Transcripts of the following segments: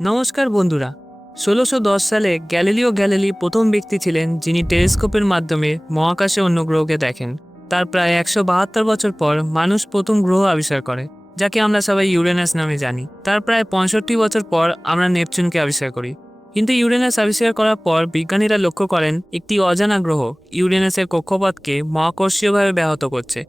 নমস্কার বন্ধুরা, ষোলোশো সালে গ্যালিলিও গ্যালিলি প্রথম ব্যক্তি ছিলেন যিনি টেলিস্কোপের মাধ্যমে মহাকাশে অন্য গ্রহকে দেখেন। তার প্রায় একশো বাহাত্তর বছর পর মানুষ প্রথম গ্রহ আবিষ্কার করে, যাকে আমরা সবাই ইউরেনাস নামে জানি। তার প্রায় পঁয়ষট্টি বছর পর আমরা নেপচুনকে আবিষ্কার করি। কিন্তু ইউরেনাস আবিষ্কার করার পর বিজ্ঞানীরা লক্ষ্য করেন, একটি অজানা গ্রহ ইউরেনাসের কক্ষপথকে মহাকর্ষীয়ভাবে ব্যাহত করছে।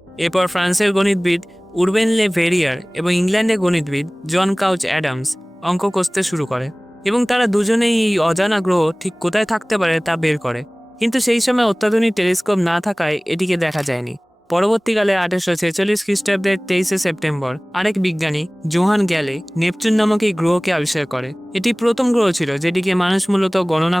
এরপর ফ্রান্সের গণিতবিদ উরবেন লে ভেরিয়ার এবং ইংল্যান্ডের গণিতবিদ জন কাউচ অ্যাডামস অঙ্ক কষতে শুরু করে এবং তারা দুজনেই এই অজানা গ্রহ ঠিক কোথায় থাকতে পারে তা বের করে। কিন্তু সেই সময় অত্যাধুনিক টেলিস্কোপ না থাকায় এটিকে দেখা যায়নি। পরবর্তীকালে আঠেরোশো ছেচল্লিশ খ্রিস্টাব্দের তেইশে সেপ্টেম্বর আরেক বিজ্ঞানী, জোহান গ্যালে, নেপচুন নামক এই গ্রহকে আবিষ্কার করে। এটি প্রথম গ্রহ ছিল যেটিকে মানুষ মূলত গণনা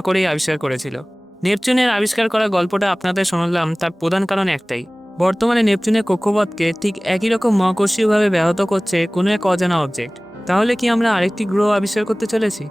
করেই আবিষ্কার করেছিল। নেপচুনের আবিষ্কার করা গল্পটা আপনাদের শোনালাম, তার প্রধান কারণ একটাই। বর্তমানে নেপচুনের কক্ষপথকে ঠিক একই রকম মহাকর্ষীয়ভাবে ব্যাহত করছে কোনো এক অজানা অবজেক্ট তাহলে কি আমরা আরেকটি গ্রহ আবিষ্কার করতে চলেছি?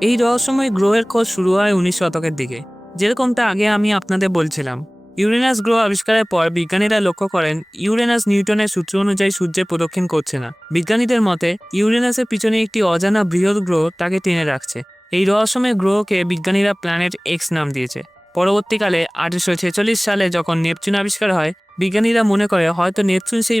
এই রহস্যময় গ্রহের খোঁজ শুরু হয় উনিশ শতকের দিকে। যেরকমটা আগে আমি আপনাদের বলছিলাম। ইউরেনাস গ্রহ আবিষ্কারের পর বিজ্ঞানীরা লক্ষ্য করেন, ইউরেনাস নিউটনের সূত্র অনুযায়ী সূর্যের প্রদক্ষিণ করছে না। বিজ্ঞানীদের মতে, ইউরেনাসের পিছনে একটি অজানা বৃহৎ গ্রহ তাকে টেনে রাখছে। এই রহস্যময় গ্রহকে বিজ্ঞানীরা প্ল্যানেট এক্স নাম দিয়েছে। পরবর্তীকালে আঠেরোশো ছেচল্লিশ সালে যখন নেপচুন আবিষ্কার হয়, বিজ্ঞানীরা মনে করে হয়তো নেপচুন সেই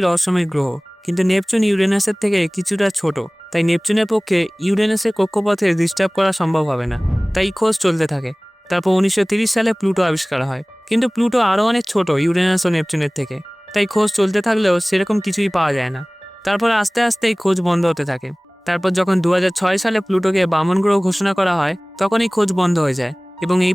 রহস্যময় গ্রহ। কিন্তু নেপচুন ইউরেনাসের থেকে কিছুটা ছোট, তাই নেপচুনের পক্ষে ইউরেনাসের কক্ষপথে ডিস্টার্ব করা সম্ভব হবে না। তাই খোঁজ চলতে থাকে। তারপর উনিশশো সালে প্লুটো আবিষ্কার হয়। কিন্তু প্লুটো আরও অনেক ছোট, ইউরেনাস ও নেপচুনের থেকে। তাই খোঁজ চলতে থাকলেও সেরকম কিছুই পাওয়া যায় না। তারপর আস্তে আস্তে এই খোঁজ বন্ধ হতে থাকে। তারপর যখন দু হাজার ছয় সালে প্লুটোকে বামন গ্রহ ঘোষণা করা হয় তখন এই খোঁজ বন্ধ হয়ে যায় এবং এই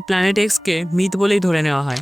প্ল্যানেট এক্সকে মিথ বলেই ধরে নেওয়া হয়।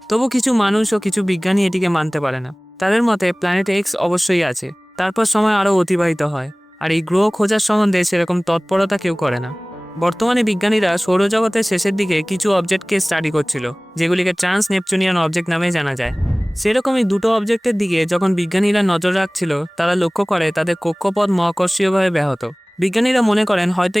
তবু কিছু মানুষ ও কিছু বিজ্ঞানী এটিকে মানতে পারে না। তাদের মতে প্ল্যানেট এক্স অবশ্যই আছে। তারপর সময় আরও অতিবাহিত হয়। আর এই গ্রহ খোঁজার সম্বন্ধে সেরকম তৎপরতা কেউ করে না। বর্তমানে বিজ্ঞানীরা সৌরজগতের শেষের দিকে কিছু অবজেক্টকে স্টাডি করছিল, যেগুলিকে ট্রান্স নেপচুনিয়ান অবজেক্ট নামে জানা যায়। সেরকমই দুটো অবজেক্টের দিকে যখন বিজ্ঞানীরা নজর রাখছিল, তারা লক্ষ্য করে তাদের কক্ষপথ মহাকর্ষীয়ভাবে ব্যাহত। বিজ্ঞানীরা মনে করেন হয়তো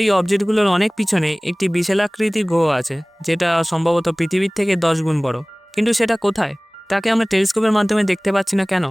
এই অবজেক্টগুলোর অনেক পিছনে একটি বিশালাকৃতির গ্রহ আছে, যেটা সম্ভবত পৃথিবীর থেকে দশ গুণ বড়। কিন্তু সেটা কোথায়? তাকে আমরা টেলিস্কোপের মাধ্যমে দেখতে পাচ্ছি না কেন?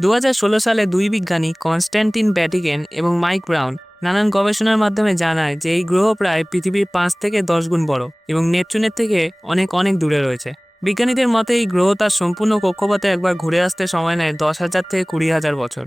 দু হাজার ষোলো সালে দুই বিজ্ঞানী কনস্ট্যান্টিন ব্যাটিগেন এবং মাইক ব্রাউন নানান গবেষণার মাধ্যমে জানায় যে এই গ্রহ প্রায় পৃথিবীর পাঁচ থেকে দশ গুণ বড় এবং নেপচুনের থেকে অনেক অনেক দূরে রয়েছে। বিজ্ঞানীদের মতে এই গ্রহ তার সম্পূর্ণ কক্ষপথে একবার ঘুরে আসতে সময় নেয় দশ হাজার থেকে কুড়ি হাজার বছর।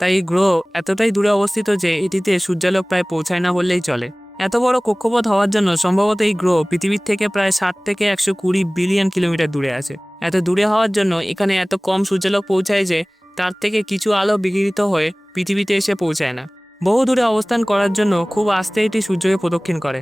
তাই এই গ্রহ এতটাই দূরে অবস্থিত যে এটিতে সূর্যালোক প্রায় পৌঁছায় না বললেই চলে। এত বড় কক্ষপথ হওয়ার জন্য সম্ভবত এই গ্রহ পৃথিবীর থেকে প্রায় ষাট থেকে একশো কুড়ি বিলিয়ন কিলোমিটার দূরে আছে। এত দূরে হওয়ার জন্য এখানে এত কম সূর্যালোক পৌঁছায় যে তার থেকে কিছু আলো বিকিরিত হয়ে পৃথিবীতে এসে পৌঁছায় না। বহু দূরে অবস্থান করার জন্য খুব আস্তে এটি সূর্যকে প্রদক্ষিণ করে,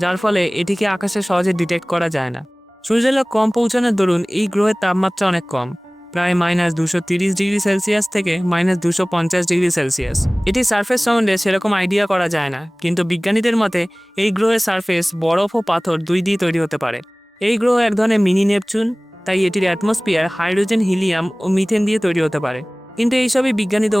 যার ফলে এটিকে আকাশে সহজে ডিটেক্ট করা যায় না। সূর্যালোক কম পৌঁছানোর দরুন এই গ্রহের তাপমাত্রা অনেক কম, প্রায় মাইনাস দুশো তিরিশ ডিগ্রি সেলসিয়াস থেকে মাইনাস দুশো পঞ্চাশ ডিগ্রি সেলসিয়াস। এটি সারফেস সম্বন্ধে সেরকম আইডিয়া করা যায় না, কিন্তু বিজ্ঞানীদের মতে এই গ্রহের সারফেস বরফ ও পাথর দুই দিয়ে তৈরি হতে পারে। এই গ্রহ এক ধরনের মিনি নেপচুন তাই এটির অ্যাটমসফিয়ার হাইড্রোজেন হিলিয়াম ও মিথেন দিয়ে তৈরি হতে পারে। কিন্তু এইসবই বিজ্ঞানীদের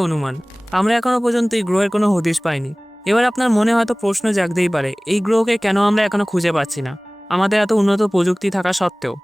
অনুমান। আমরা এখনও পর্যন্ত এই গ্রহের কোনো হদিশ পাইনি। এবার আপনার মনে হয়তো প্রশ্ন জাগতেই পারে, এই গ্রহকে কেন আমরা এখনও খুঁজে পাচ্ছি না? আমাদের এত উন্নত প্রযুক্তি থাকা সত্ত্বেও।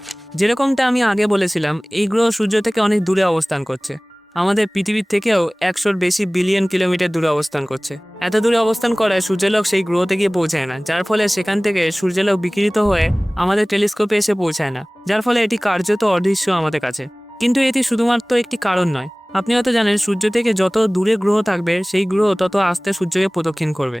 যেরকমটা আমি আগে বলেছিলাম, এই গ্রহ সূর্য থেকে অনেক দূরে অবস্থান করছে। আমাদের পৃথিবীর থেকেও একশোর বেশি বিলিয়ন কিলোমিটার দূরে অবস্থান করছে। এত দূরে অবস্থান করায় সূর্যালোক সেই গ্রহতে গিয়ে পৌঁছায় না, যার ফলে সেখান থেকে সূর্যালোক বিকিরিত হয়ে আমাদের টেলিস্কোপে এসে পৌঁছায় না, যার ফলে এটি কার্যত অদৃশ্য আমাদের কাছে। কিন্তু এটি শুধুমাত্র একটি কারণ নয়, আপনি হয়তো জানেন সূর্য থেকে যত দূরে গ্রহ থাকবে, সেই গ্রহ তত আস্তে সূর্যকে প্রদক্ষিণ করবে।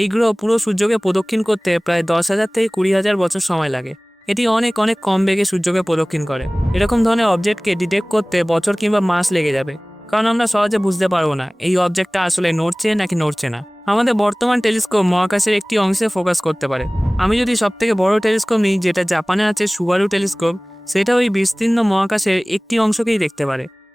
এই গ্রহ পুরো সূর্যকে প্রদক্ষিণ করতে প্রায় দশ হাজার থেকে কুড়ি হাজার বছর সময় লাগে। এটি অনেক অনেক কম বেগে সূর্যকে প্রদক্ষিণ করে। এরকম ধরনের অবজেক্টকে ডিটেক্ট করতে বছর কিংবা মাস লেগে যাবে। কারণ আমরা সহজে বুঝতে পারব না, এই অবজেক্টটা আসলে নড়ছে নাকি নড়ছে না। আমাদের বর্তমান টেলিস্কোপ মহাকাশের একটি অংশে ফোকাস করতে পারে। আমি যদি সবথেকে বড় টেলিস্কোপ নিই, যেটা জাপানে আছে সুবারু টেলিস্কোপ, সেটা ওই বিস্তীর্ণ মহাকাশের একটি অংশকেই দেখতে পারে।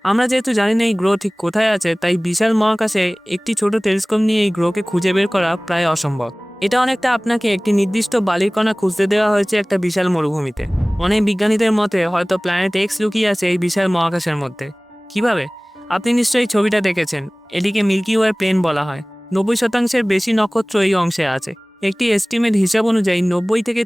আমরা যেহেতু জানি না এই গ্রহ ঠিক কোথায় আছে, তাই বিশাল মহাকাশে একটি ছোট টেলিস্কোপ নিয়ে এই গ্রহকে খুঁজে বের করা প্রায় অসম্ভব। এটা অনেকটা আপনাকে একটি নির্দিষ্ট বালির কণা খুঁজতে দেওয়া হয়েছে একটা বিশাল মরুভূমিতে। অনেক বিজ্ঞানীদের মতে হয়তো প্ল্যানেট এক্স লুকিয়ে আছে এই বিশাল মহাকাশের মধ্যে। কীভাবে? আপনি নিশ্চয়ই ছবিটা দেখেছেন। এটিকে মিল্কি ওয়ে প্লেন বলা হয়। নব্বই শতাংশের বেশি নক্ষত্র এই অংশে আছে। একটি এস্টিমেট হিসাব অনুযায়ী নব্বই থেকে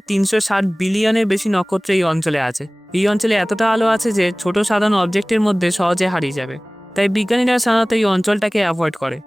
তিনশো ষাট বিলিয়নের বেশি নক্ষত্র এই অঞ্চলে আছে। এই অঞ্চলে এতটা আলো আছে যে ছোট সাধারণ অবজেক্টের মধ্যে সহজে হারিয়ে যাবে। তাই বিজ্ঞানীরা সাধারণত এই অঞ্চলটাকে অ্যাভয়েড করে।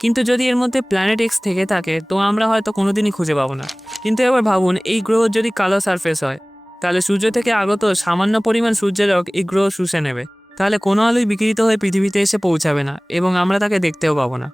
কিন্তু যদি এর মধ্যে প্ল্যানেট এক্স থেকে থাকে, তো আমরা হয়তো কোনোদিনই খুঁজে পাবো না। কিন্তু এবার ভাবুন, এই গ্রহ যদি কালো সারফেস হয়, তাহলে সূর্য থেকে আগত সামান্য পরিমাণ সূর্যালোক এই গ্রহ শুষে নেবে। তাহলে কোনো আলোই বিকৃত হয়ে পৃথিবীতে এসে পৌঁছাবে না এবং আমরা তাকে দেখতেও পাবো না।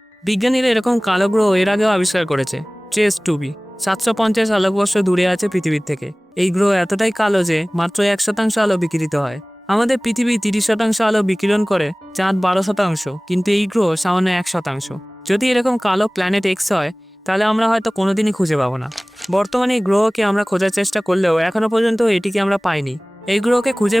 বিজ্ঞানীরা এরকম কালো গ্রহ এর আগেও আবিষ্কার করেছে, চেস টু বি। সাতশো পঞ্চাশ আলোকবর্ষ দূরে আছে পৃথিবীর থেকে। এই গ্রহ এতটাই কালো যে মাত্র এক শতাংশ আলো বিকৃত হয়। আমাদের পৃথিবী তিরিশ শতাংশ আলো বিকিরণ করে, চাঁদ বারো শতাংশ, কিন্তু এই গ্রহ সামান্য এক শতাংশ। যদি এরকম কালো প্ল্যানেট এক্স হয়, তাহলে আমরা হয়তো কোনোদিনই খুঁজে পাবো না। বর্তমানে এই গ্রহকে আমরা খোঁজার চেষ্টা করলেও এখনও পর্যন্ত এটিকে আমরা পাইনি। এই গ্রহকে খুঁজে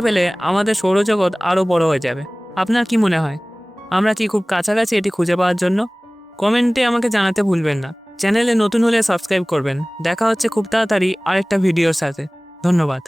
পেলে আমাদের সৌরজগৎ আরও বড় হয়ে যাবে। আপনার কি মনে হয়? আমরা কি খুব কাছাকাছি এটি খুঁজে পাওয়ার জন্য? কমেন্টে আমাকে জানাতে ভুলবেন না। চ্যানেলে নতুন হলে সাবস্ক্রাইব করবেন। দেখা হচ্ছে খুব তাড়াতাড়ি আরেকটা ভিডিওর সাথে। ধন্যবাদ।